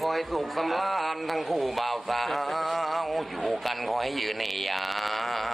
คอยสุขสำราญทั้งคู่บ่าวสาว อยู่กันคอยยืนในยาว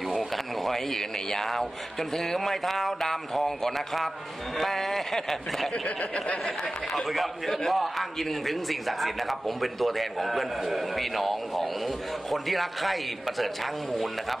อยู่กันคอยยืนในยาว จนถือไม้เท้าดามทองก่อนนะครับแม่ขอบคุณครับก็อ้างยินถึงสิ่งศักดิ์สิทธิ์นะครับ ผมเป็นตัวแทนของเพื่อนฝูงพี่น้องของคนที่รักใคร่ประเสริฐช่างมูลนะครับ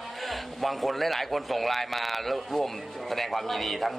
บางคนหลายๆคนส่งไลน์มาแล้วร่วมแสดงความยินดีทั้ง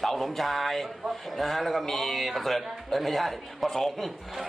เต๋าสมชายนะฮะแล้วก็มีประเสริฐเอ้ยไม่ใช่ประสงค์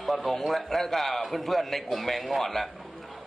ประสงค์และแล้วก็เพื่อนๆในกลุ่มแมงงอดแล้ว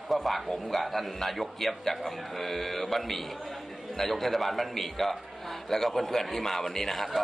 ก็ฝากผมกับท่านนายกเกียบจากอำเภอบ้านหมี่นายกเทศบาลบ้านหมี่ก็ แล้วก็เพื่อนๆที่มาวันนี้นะฮะก็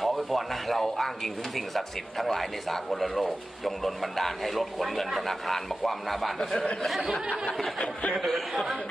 ขอไว้พรนะเราอ้างอิงถึงสิ่งศักดิ์สิทธิ์ทั้งหลายในสากลโลก จงดลบันดาลให้รถขนเงินธนาคารมาคว่ำหน้าบ้าน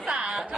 สาธุ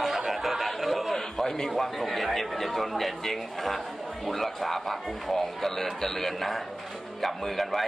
ขอให้มีความสุขอย่าเจ็บอย่าจนอย่าเจ๊งฮะบุญรักษาพระคุ้มครองเจริญเจริญนะจับมือกันไว้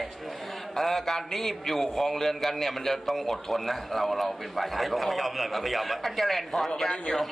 เอ่อการที่อยู่ครองเรือนกันเนี่ยมันจะต้องอดทนนะ เราเราเป็นฝ่ายชายต้องไม่ยอมหน่อยไม่ยอมอะก็เจริญพรญาติโยม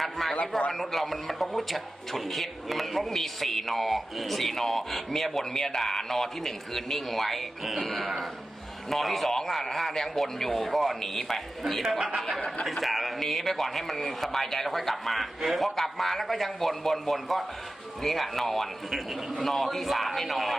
อัดมาคิดว่ามนุษย์เรามันมันต้องรู้จักฉุนคิดมันต้องมีสี่นออสี่นอ เมียบ่นเมียด่านอที่หนึ่งคือนิ่งไว้ อ่านอที่สองอะถ้ายังบ่นอยู่ก็หนีไปหนีไปก่อนที่สามหนีไปก่อนให้มันสบายใจแล้วค่อยกลับมาพอกลับมาแล้วก็ยังบ่นบ่นบ่นก็นี่อะนอน นอที่สามนี่นอน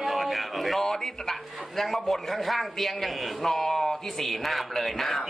นอที่สะยังมาบ่นข้างๆ เตียงยังนอที่สี่นาบเลยนาบ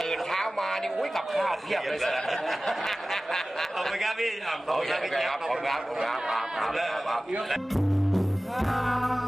ตื่นเช้ามานี่อุ้ยกับข้าวเพียบเลยเสือขอบคุณครับพี่ขอบโอคุณเคครับพี่คเจี๊ยรับบขอบคุณครับขอบคุณครับครับครับ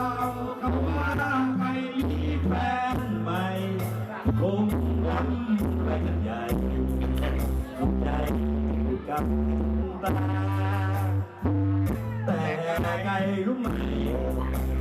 ไงรู้ไหม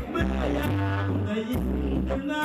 เมื่อยามได้ยินกันหน้า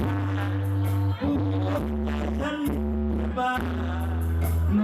หัวใจฉันบ้านน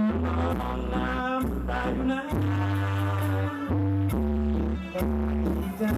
อนน้ำตาอยู่นะจ้า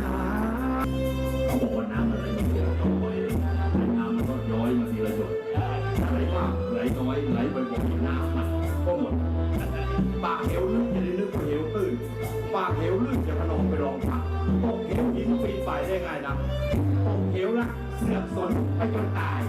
เขาบอกว่าน้ำอะไรมันเยอะต้องบ่อยน้ำมันก็ย้อยมาทีละหยดถ้าไหลมากไหลน้อยไหลบ่อยๆน้ำมันก็หมดปากเหวลึกจะได้นึกว่าเหวตื้นปากเหวลึก ไงล่ะตกเหวละเสือกสนไปจนตาย